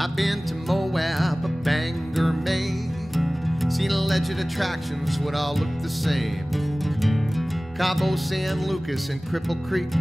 I've been to Moab, Bangor, Maine. Seen alleged attractions would all look the same. Cabo San Lucas and Cripple Creek.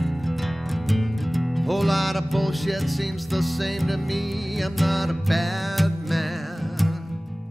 Whole lot of bullshit seems the same to me. I'm not a bad man.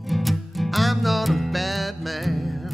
I'm not a bad man.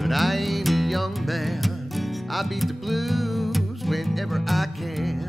But I ain't a young man. I beat the blues whenever I can.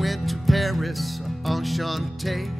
Went to Paris Enchanté.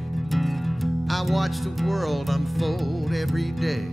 I watch the world unfold every day.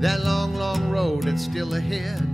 That long, long road that's still ahead.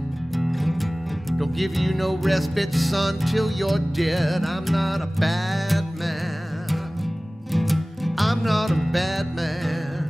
Don't give you no respite, son, till you're dead. I'm not a bad man. I'm not a bad man.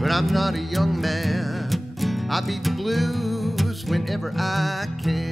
But I'm not a young man. I beat the blues whenever I can.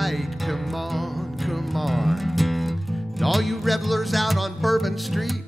White, come on, come on. And all you revelers out on Bourbon Street,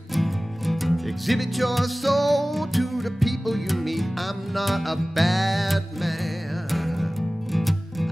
exhibit your soul to the people you meet. I'm not a bad man.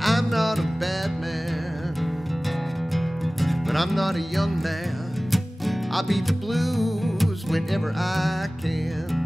I'm not a bad man. But I'm not a young man. I beat the blues whenever I can.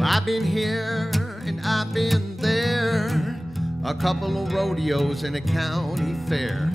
I've been here and I've been there. A couple of rodeos and a county fair.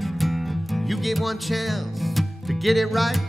You get one chance to get it right,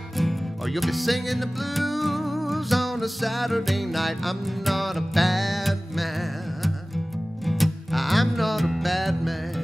or you'll be singing the blues on a Saturday night. I'm not a bad man. I'm not a bad man.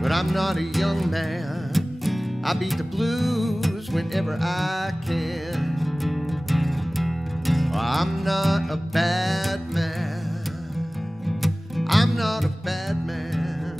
But I'm not a young man. I beat the blues whenever I can. I'm not a bad man. I'm not a bad man.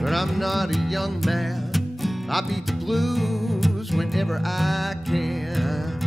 But I'm not a young man. I beat the blues whenever I can.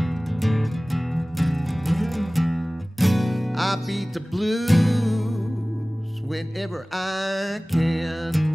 I beat the blues whenever I can.